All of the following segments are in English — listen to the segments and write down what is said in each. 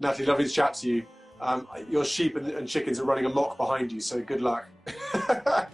Natalie, lovely to chat to you. Um, your sheep and, and chickens are running amok behind you, so good luck.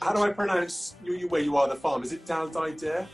How do I pronounce you, you, where you are, the farm? Is it Dal Dare?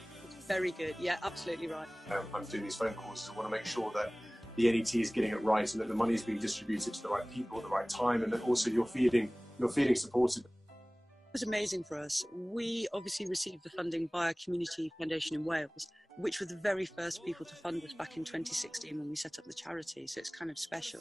Very good. Yeah, absolutely right. Um, I'm doing these phone calls I want to make sure that the NET is getting it right and that the money is being distributed to the right people at the right time, and that also you're feeding you're feeding supported. Was amazing for us. We obviously received the funding by a community foundation in Wales, which were the very first people to fund us back in 2016 when we set up the charity. So it's kind of special.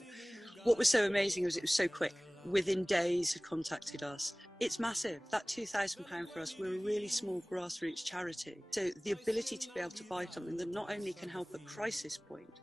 What was so amazing was it was so quick. Within days, had contacted us. It's massive. That £2,000 for us, we're a really small grassroots charity. So the ability to be able to buy something that not only can help at crisis point,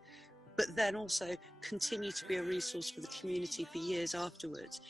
but then also continue to be a resource for the community for years afterwards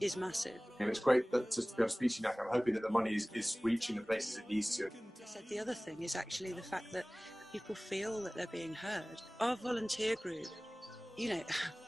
is massive. And it's great that, to be able to speak to you now. I'm hoping that the money is, is reaching the places it needs to. I said the other thing is actually the fact that people feel that they're being heard. Our volunteer group, you know,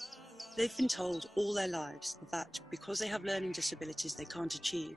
they've been told all their lives that because they have learning disabilities they can't achieve.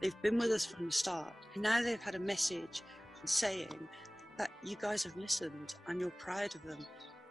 They've been with us from the start. Now they've had a message saying that you guys have listened and you're proud of them.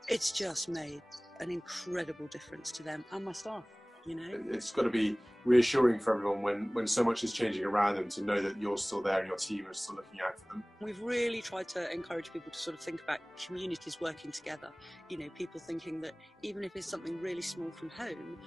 It's just made an incredible difference to them and my staff you know? It's got to be reassuring for everyone when when so much is changing around them to know that you're still there and your team is still looking out for them. We've really tried to encourage people to sort of think about communities working together you know people thinking that even if it's something really small from home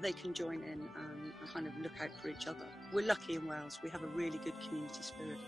they can join in and kind of look out for each other. We're lucky in wales. We have a really good community spirit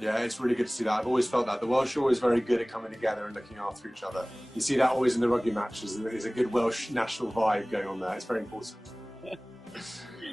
yeah, it's really good to see that. I've always felt that. The Welsh are always very good at coming together and looking after each other. You see that always in the rugby matches. There's a good Welsh national vibe going on there. It's very important.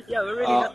yeah, we're really uh,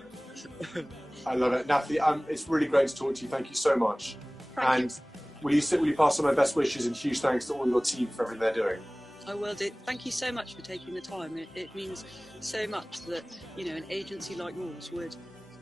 I love it. Natalie, um, it's really great to talk to you. Thank you so much. Thank and you. will you sit, will you pass on my best wishes and huge thanks to all your team for everything they're doing? I will do. Thank you so much for taking the time. It, it means so much that, you know, an agency like yours would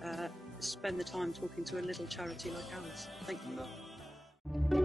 uh, spend the time talking to a little charity like ours. Thank you.